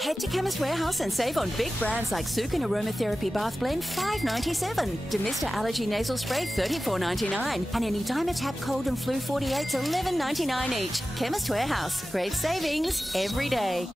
Head to Chemist Warehouse and save on big brands like Sukin Aromatherapy Bath Blend, five ninety seven, Dymista Allergy Nasal Spray, $34.99. And any Dimetapp Cold and Flu 48s, $11.99 each. Chemist Warehouse. Great savings every day.